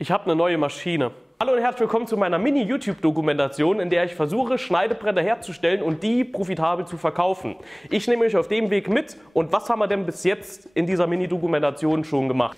Ich habe eine neue Maschine. Hallo und herzlich willkommen zu meiner Mini-YouTube-Dokumentation, in der ich versuche, Schneidebretter herzustellen und die profitabel zu verkaufen. Ich nehme euch auf dem Weg mit und was haben wir denn bis jetzt in dieser Mini-Dokumentation schon gemacht?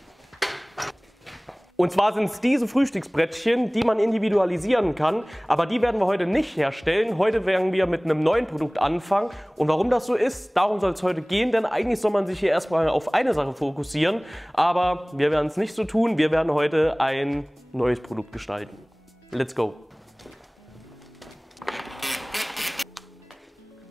Und zwar sind es diese Frühstücksbrettchen, die man individualisieren kann, aber die werden wir heute nicht herstellen. Heute werden wir mit einem neuen Produkt anfangen. Und warum das so ist, darum soll es heute gehen, denn eigentlich soll man sich hier erstmal auf eine Sache fokussieren. Aber wir werden es nicht so tun. Wir werden heute ein neues Produkt gestalten. Let's go!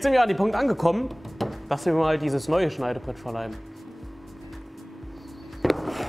Jetzt sind wir an dem Punkt angekommen, dass wir mal dieses neue Schneidebrett verleihen.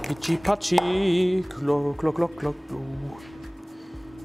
Pichi Pachi, Klo, Klo, Klo, Klo, Klo.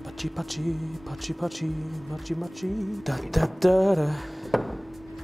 Pachi Pachi, Pachi Pachi, Machi Machi. Da da da da.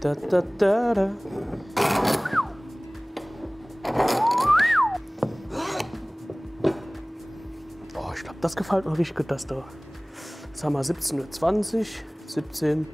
Da da da da. Oh, ich glaube, das gefällt mir richtig gut, das da. Jetzt haben wir 17.20 Uhr, 17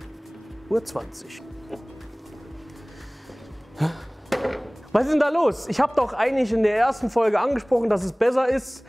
Uhr 20. Was ist denn da los? Ich habe doch eigentlich in der ersten Folge angesprochen, dass es besser ist,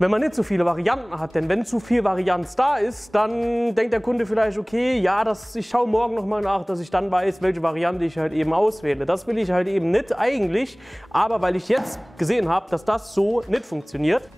wenn man nicht so viele Varianten hat. Denn wenn zu viel Varianz da ist, dann denkt der Kunde vielleicht, okay, ja, das, ich schaue morgen nochmal nach, dass ich dann weiß, welche Variante ich halt eben auswähle. Das will ich halt eben nicht eigentlich, aber weil ich jetzt gesehen habe, dass das so nicht funktioniert,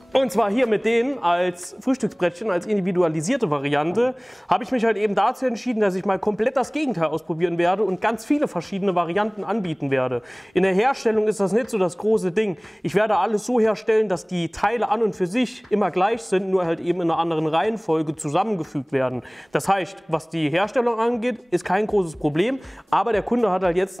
und zwar hier mit denen als Frühstücksbrettchen, als individualisierte Variante, habe ich mich halt eben dazu entschieden, dass ich mal komplett das Gegenteil ausprobieren werde und ganz viele verschiedene Varianten anbieten werde. In der Herstellung ist das nicht so das große Ding. Ich werde alles so herstellen, dass die Teile an und für sich immer gleich sind, nur halt eben in einer anderen Reihenfolge zusammengefügt werden. Das heißt, was die Herstellung angeht, ist kein großes Problem, aber der Kunde hat halt jetzt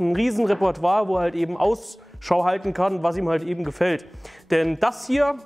ein riesen Repertoire, wo er halt eben Ausschau halten kann, was ihm halt eben gefällt. Denn das hier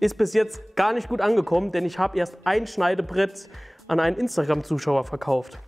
ist bis jetzt gar nicht gut angekommen, denn ich habe erst ein Schneidebrett an einen Instagram-Zuschauer verkauft.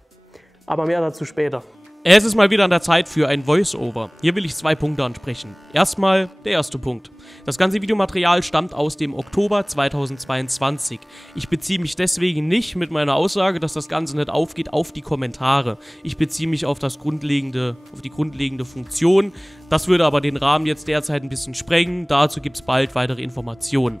Aber mehr dazu später. Es ist mal wieder an der Zeit für ein Voice-Over. Hier will ich zwei Punkte ansprechen. Erstmal der erste Punkt. Das ganze Videomaterial stammt aus dem Oktober 2022. Ich beziehe mich deswegen nicht mit meiner Aussage, dass das Ganze nicht aufgeht, auf die Kommentare. Ich beziehe mich auf das grundlegende, auf die grundlegende Funktion. Das würde aber den Rahmen jetzt derzeit ein bisschen sprengen. Dazu gibt es bald weitere Informationen.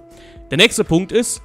Der nächste Punkt ist,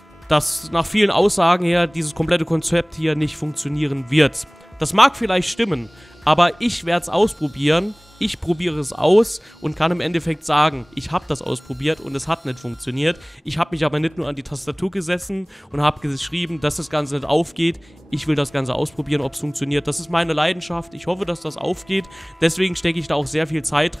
dass nach vielen Aussagen her dieses komplette Konzept hier nicht funktionieren wird. Das mag vielleicht stimmen, aber ich werde es ausprobieren. Ich probiere es aus und kann im Endeffekt sagen, ich habe das ausprobiert und es hat nicht funktioniert. Ich habe mich aber nicht nur an die Tastatur gesessen und habe geschrieben, dass das Ganze nicht aufgeht. Ich will das Ganze ausprobieren, ob es funktioniert. Das ist meine Leidenschaft. Ich hoffe, dass das aufgeht. Deswegen stecke ich da auch sehr viel Zeit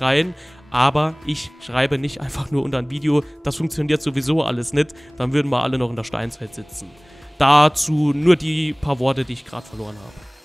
rein. Aber ich schreibe nicht einfach nur unter ein Video, das funktioniert sowieso alles nicht. Dann würden wir alle noch in der Steinzeit sitzen. Dazu nur die paar Worte, die ich gerade verloren habe.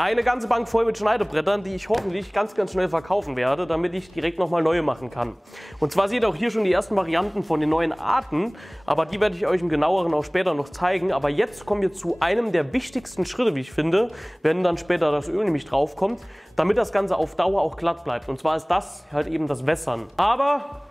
Eine ganze Bank voll mit Schneidebrettern, die ich hoffentlich ganz, ganz schnell verkaufen werde, damit ich direkt nochmal neue machen kann. Und zwar seht ihr auch hier schon die ersten Varianten von den neuen Arten, aber die werde ich euch im genaueren auch später noch zeigen. Aber jetzt kommen wir zu einem der wichtigsten Schritte, wie ich finde, wenn dann später das Öl nämlich draufkommt, damit das Ganze auf Dauer auch glatt bleibt. Und zwar ist das halt eben das Wässern. Aber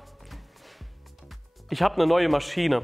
ich habe eine neue Maschine.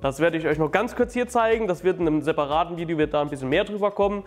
Das werde ich euch noch ganz kurz hier zeigen. Das wird in einem separaten Video wird da ein bisschen mehr drüber kommen.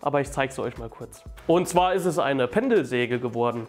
Aber ich zeige es euch mal kurz. Und zwar ist es eine Pendelsäge geworden.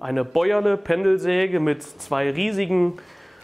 Eine Bäuerle Pendelsäge mit zwei riesigen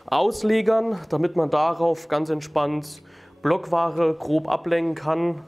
Auslegern, damit man darauf ganz entspannt Blockware grob ablenken kann.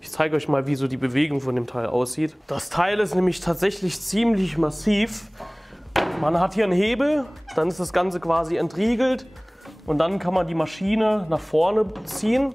Ich zeige euch mal, wie so die Bewegung von dem Teil aussieht. Das Teil ist nämlich tatsächlich ziemlich massiv. Man hat hier einen Hebel, dann ist das Ganze quasi entriegelt und dann kann man die Maschine nach vorne ziehen.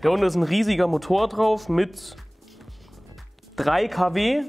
Hier unten ist ein riesiger Motor drauf mit 3 kW.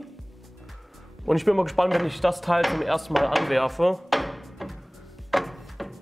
Und ich bin mal gespannt, wenn ich das Teil zum ersten Mal anwerfe.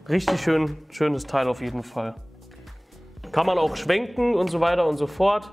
Richtig schön, schönes Teil auf jeden Fall. Kann man auch schwenken und so weiter und so fort.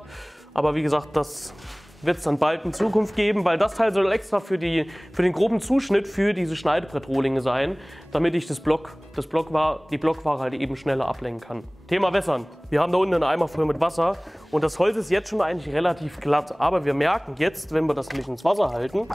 Aber wie gesagt, das wird es dann bald in Zukunft geben, weil das Teil soll extra für, die, für den groben Zuschnitt für diese Schneidebrettrohlinge sein, damit ich das Block, das Blockware, die Blockware halt eben schneller ablenken kann. Thema Wässern. Wir haben da unten einen Eimer voll mit Wasser und das Holz ist jetzt schon eigentlich relativ glatt, aber wir merken jetzt, wenn wir das nicht ins Wasser halten,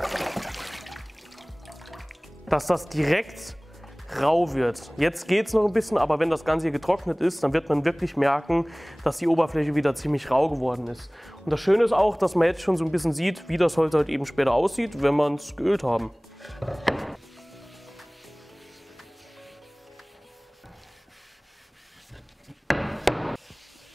dass das direkt rau wird. Jetzt geht es noch ein bisschen, aber wenn das Ganze hier getrocknet ist, dann wird man wirklich merken, dass die Oberfläche wieder ziemlich rau geworden ist. Und das Schöne ist auch, dass man jetzt schon so ein bisschen sieht, wie das Holz halt eben später aussieht, wenn man es geölt haben.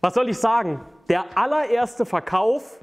Was soll ich sagen? Der allererste Verkauf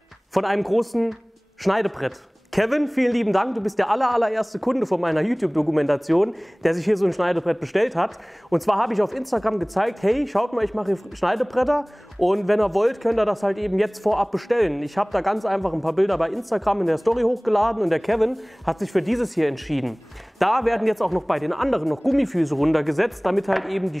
von einem großen Schneidebrett. Kevin, vielen lieben Dank. Du bist der aller, allererste Kunde von meiner YouTube-Dokumentation, der sich hier so ein Schneidebrett bestellt hat. Und zwar habe ich auf Instagram gezeigt, hey, schaut mal, ich mache Schneidebretter und wenn ihr wollt, könnt ihr das halt eben jetzt vorab bestellen. Ich habe da ganz einfach ein paar Bilder bei Instagram in der Story hochgeladen und der Kevin hat sich für dieses hier entschieden. Da werden jetzt auch noch bei den anderen noch Gummifüße runtergesetzt, damit halt eben die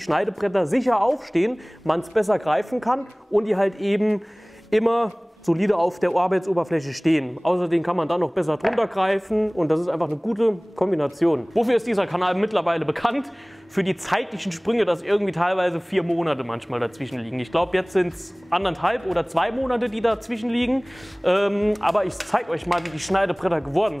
Schneidebretter sicher aufstehen, man es besser greifen kann und die halt eben immer solide auf der Arbeitsoberfläche stehen. Außerdem kann man da noch besser drunter greifen und das ist einfach eine gute Kombination. Wofür ist dieser Kanal mittlerweile bekannt? Für die zeitlichen Sprünge, dass irgendwie teilweise vier Monate manchmal dazwischen liegen. Ich glaube, jetzt sind es anderthalb oder zwei Monate, die dazwischen liegen. Ähm, aber ich zeige euch mal, wie die Schneidebretter geworden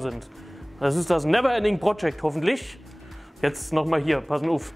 sind. Das ist das Never-Ending Project hoffentlich. Jetzt nochmal hier, passen auf.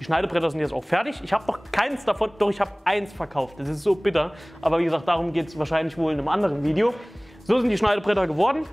Die Schneidebretter sind jetzt auch fertig. Ich habe noch keins davon, doch ich habe eins verkauft. Das ist so bitter. Aber wie gesagt, darum geht es wahrscheinlich wohl in einem anderen Video. So sind die Schneidebretter geworden.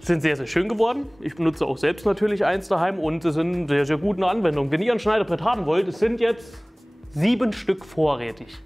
Sind sehr, sehr schön geworden. Ich benutze auch selbst natürlich eins daheim und es sind sehr, sehr gute Anwendungen. Wenn ihr ein Schneidebrett haben wollt, es sind jetzt sieben Stück vorrätig.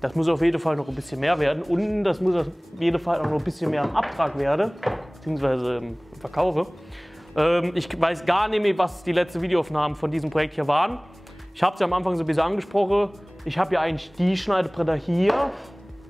Das muss auf jeden Fall noch ein bisschen mehr werden und das muss auf jeden Fall auch noch ein bisschen mehr im Abtrag werden, beziehungsweise im Verkaufe. Ähm, ich weiß gar nicht mehr, was die letzten Videoaufnahmen von diesem Projekt hier waren. Ich habe es ja am Anfang so ein bisschen angesprochen. Ich habe ja eigentlich die Schneidebretter hier.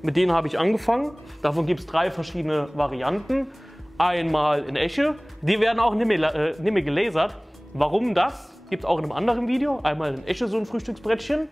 Mit denen habe ich angefangen. Davon gibt es drei verschiedene Varianten. Einmal in Esche. Die werden auch nicht mehr, äh, nicht mehr gelasert. Warum das? Gibt es auch in einem anderen Video. Einmal in Esche so ein Frühstücksbrettchen.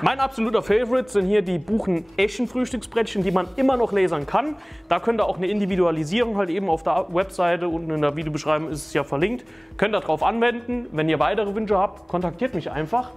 Mein absoluter Favorite sind hier die Buchen Eschen Frühstücksbrettchen, die man immer noch lasern kann. Da könnt ihr auch eine Individualisierung halt eben auf der Webseite unten in der Videobeschreibung ist es ja verlinkt. Könnt ihr darauf anwenden. Wenn ihr weitere Wünsche habt, kontaktiert mich einfach.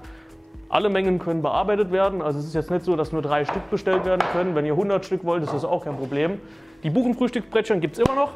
Alle Mengen können bearbeitet werden. Also es ist jetzt nicht so, dass nur drei Stück bestellt werden können. Wenn ihr 100 Stück wollt, ist das auch kein Problem. Die Buchenfrühstücksbrettchen gibt es immer noch.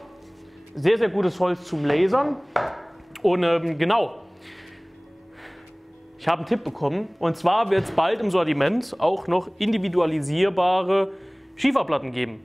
Sehr, sehr gutes Holz zum Lasern. Und ähm, genau, ich habe einen Tipp bekommen und zwar wird es bald im Sortiment auch noch individualisierbare Schieferplatten geben.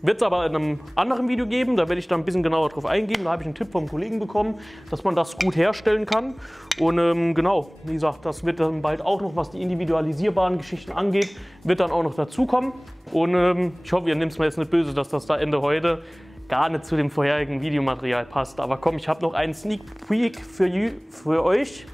Wird es aber in einem anderen Video geben, da werde ich da ein bisschen genauer drauf eingehen. Da habe ich einen Tipp vom Kollegen bekommen, dass man das gut herstellen kann. Und ähm, genau, wie gesagt, das wird dann bald auch noch, was die individualisierbaren Geschichten angeht, wird dann auch noch dazukommen. Und ähm, ich hoffe, ihr nehmt es mir jetzt nicht böse, dass das da Ende heute gar nicht zu dem vorherigen Videomaterial passt. Aber komm, ich habe noch einen Sneak Peek für, für euch.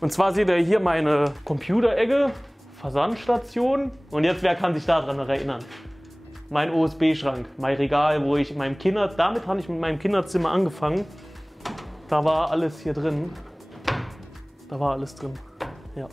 Und zwar seht ihr hier meine Computerecke, Versandstation. Und jetzt, wer kann sich daran noch erinnern? mein OSB-Schrank, mein Regal, wo ich in meinem Kinder, damit habe ich mit meinem Kinderzimmer angefangen. Da war alles hier drin. Da war alles drin. Ja.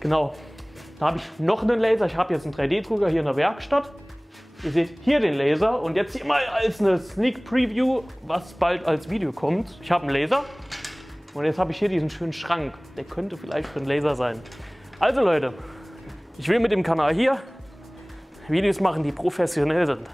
Genau. Da habe ich noch einen Laser. Ich habe jetzt einen 3D-Drucker hier in der Werkstatt. Ihr seht hier den Laser und jetzt hier mal als eine Sneak Preview, was bald als Video kommt. Ich habe einen Laser und jetzt habe ich hier diesen schönen Schrank. Der könnte vielleicht für einen Laser sein. Also Leute, ich will mit dem Kanal hier Videos machen, die professionell sind.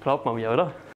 Glaubt man mir, oder?